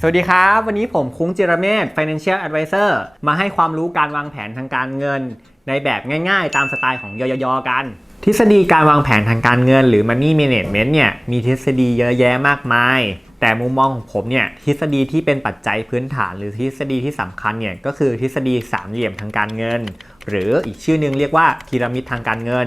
สวัสดีครับ วันนี้ผมคุ้งจิรเมธ Financial Advisor มาให้ความรู้การวางแผนทางการเงิน ในแบบง่ายๆ ตามสไตล์ของยยๆกัน ทฤษฎีการวางแผนทางการเงิน หรือ Money Management เนี่ยมีทฤษฎีเยอะแยะมากมาย แต่มุมมองของผมเนี่ยทฤษฎีที่เป็นปัจจัยพื้นฐาน หรือทฤษฎีที่สำคัญเนี่ยก็คือทฤษฎีสามเหลี่ยมทางการเงิน หรืออีกชื่อหนึงเรียกว่าพีระมิดทางการเงิน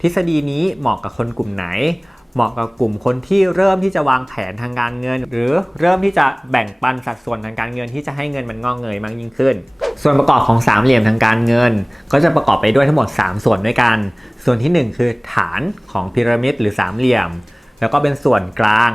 ทฤษฎีนี้เหมาะกับคนกลุ่มไหน เหมาะกับกลุ่มคนที่เริ่มที่จะวางแผนทางการเงิน หรือเริ่มที่จะแบ่งปันสัดส่วนทางการเงินที่จะให้เงินมันงอกเงยมากยิ่งขึ้น ส่วนประกอบของสามเหลี่ยมทางการเงิน ก็จะประกอบไปด้วยทั้งหมด 3 ส่วนด้วยกัน ส่วนทีหนึ่1 คือฐานของพีระมิดหรือสามเหลี่ยม แล้วก็เป็นส่วนกลาง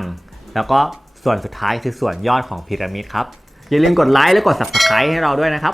แล้วก็ส่วนสุดท้ายคือส่วนยอดของพีระมิดครับอย่าลืมกดไลค์และกด subscribe ให้เราด้วยนะครับ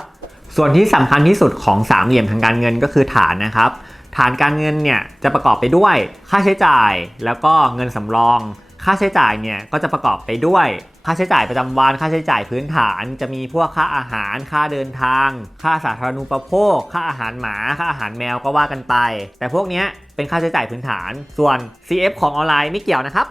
ส่วนที่สำคัญที่สุดของสามเหลี่ยมทางการเงินก็คือฐานนะครับ ฐานการเงินเนี่ยจะประกอบไปด้วยค่าใช้จ่าย แล้วก็เงินสำรอง ค่าใช้จ่ายเนี่ยก็จะประกอบไปด้วย ค่าใช้จ่ายประจำวัน ค่าใช้จ่ายพื้นฐาน จะมีพวกค่าอาหาร ค่าเดินทาง ค่าสาธารณูปโภค ค่าอาหารหมา ค่าอาหารแมวก็ว่ากันไป แต่พวกนี้เป็นค่าใช้จ่ายพื้นฐาน ส่วน CF ของออนไลน์ไม่เกี่ยวนะครับ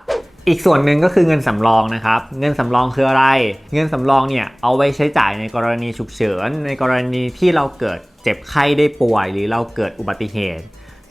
อีกส่วนหนึ่งก็คือเงินสำรองนะครับ เงินสำรองคืออะไร เงินสำรองเนี่ยเอาไว้ใช้จ่ายในกรณีฉุกเฉิน ในกรณีที่เราเกิดเจ็บไข้ได้ป่วย หรือเราเกิดอุบัติเหตุ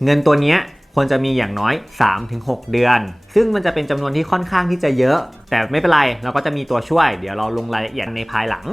เงินตัวเนี้ยควรจะมีอย่างน้อย 3-6 เดือน ซึ่งมันจะเป็นจำนวนที่ค่อนข้างที่จะเยอะ แต่ไม่เป็นไรเราก็จะมีตัวช่วย เดี๋ยวเราลงรายละเอียดในภายหลัง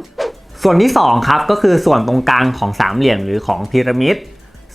ส่วนที่2ครับก็คือส่วนตรงกลางของสามเหลี่ยมหรือของพีระมิด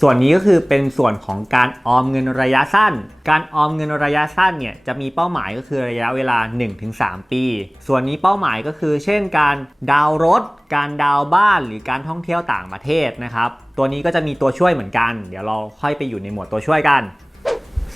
ส่วนนี้ก็คือเป็นส่วนของการออมเงินระยะสั้น การออมเงินระยะสั้นเนี่ยจะมีเป้าหมายก็คือระยะเวลา 1-3 ปี ส่วนนี้เป้าหมายก็คือ เช่น การดาวรถ การดาวบ้านหรือการท่องเที่ยวต่างประเทศนะครับ ตัวนี้ก็จะมีตัวช่วยเหมือนกัน เดี๋ยวเราค่อยไปอยู่ในหมวดตัวช่วยกัน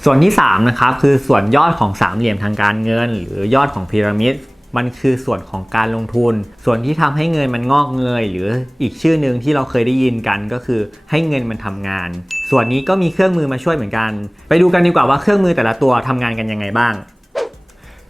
ส่วนที่3นะครับคือส่วนยอดของสามเหลี่ยมทางการเงิน หรือยอดของพีระมิด มันคือส่วนของการลงทุน ส่วนที่ทำให้เงินมันงอกเงยหรืออีกชื่อหนึ่งที่เราเคยได้ยินกันก็คือให้เงินมันทำงาน ส่วนนี้ก็มีเครื่องมือมาช่วยเหมือนกัน ไปดูกันดีกว่าว่าเครื่องมือแต่ละตัวทำงานกันยังไงบ้าง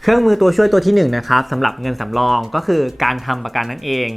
เครื่องมือตัวช่วยตัวที่1นงนะครับสำหรับเงินสำรองก็คือการทำประกันนั่นเอง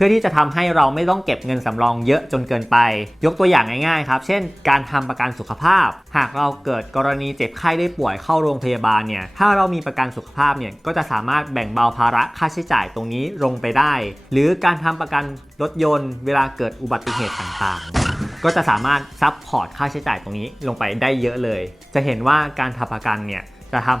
พื่อที่จะทำให้เราไม่ต้องเก็บเงินสำรองเยอะจนเกินไป ยกตัวอย่างง่ายๆครับ เช่น การทำประกันสุขภาพ หากเราเกิดกรณีเจ็บไข้ได้ป่วยเข้าโรงพยาบาลเนี่ย ถ้าเรามีประกันสุขภาพเนี่ย ก็จะสามารถแบ่งเบาภาระค่าใช้จ่ายตรงนี้ลงไปได้ หรือการทำประกันรถยนต์ เวลาเกิดอุบัติเหตุต่างๆก็จะสามารถซับพอร์ตค่าใช้จ่ายตรงนี้ลงไปได้เยอะเลย จะเห็นว่าการทำประกันเนี่ยจะทำ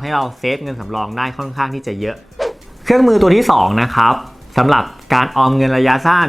ให้เราเซฟเงินสำรองได้ค่อนข้างที่จะเยอะ เครื่องมือตัวที่ 2 นะครับ สำหรับการออมเงินระยะสั้น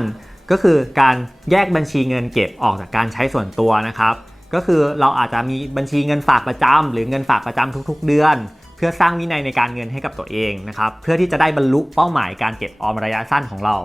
ก็คือการแยกบัญชีเงินเก็บออกจากการใช้ส่วนตัวนะครับ ก็คือเราอาจจะมีบัญชีเงินฝากประจำหรือเงินฝากประจำทุก ๆ เดือน เพื่อสร้างวินัยในการเงินให้กับตัวเองนะครับเพื่อที่จะได้บรรลุเป้าหมายการเก็บออมระยะสั้นของเรา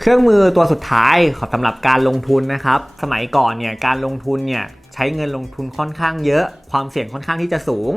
เครื่องมือตัวสุดท้ายสำหรับการลงทุนนะครับ สมัยก่อนเนี่ยการลงทุนเนี่ยใช้เงินลงทุนค่อนข้างเยอะ ความเสี่ยงค่อนข้างที่จะสูง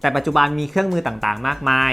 แต่ปัจจุบันมีเครื่องมือต่างๆ มากมาย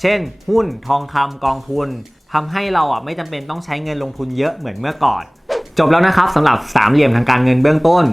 เช่น หุ้นทองคำกองทุนทำให้เราอะไม่จำเป็นต้องใช้เงินลงทุนเยอะเหมือนเมื่อก่อน จบแล้วนะครับสำหรับสามเหลี่ยมทางการเงินเบื้องต้น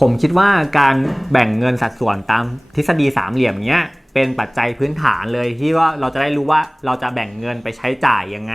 ผมคิดว่าการแบ่งเงินสัดส่วนตามทฤษฎีสามเหลี่ยมเนี้ยเป็นปัจจัยพื้นฐานเลยที่ว่าเราจะได้รู้ว่าเราจะแบ่งเงินไปใช้จ่ายยังไง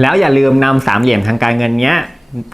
แล้วอย่าลืมนำสามเหลี่ยมทางการเงินเนี้ย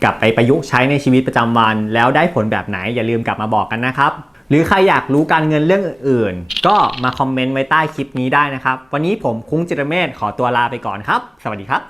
กลับไปประยุกต์ใช้ในชีวิตประจำวัน แล้วได้ผลแบบไหนอย่าลืมกลับมาบอกกันนะครับ หรือใครอยากรู้การเงินเรื่องอื่นๆ ก็มาคอมเมนต์ไว้ใต้คลิปนี้ได้นะครับ วันนี้ผมคุ้งจิรเมธขอตัวลาไปก่อนครับ สวัสดีครับ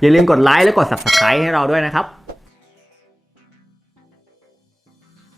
อย่าลืมกดไลค์และกด subscribe ให้เราด้วยนะครับ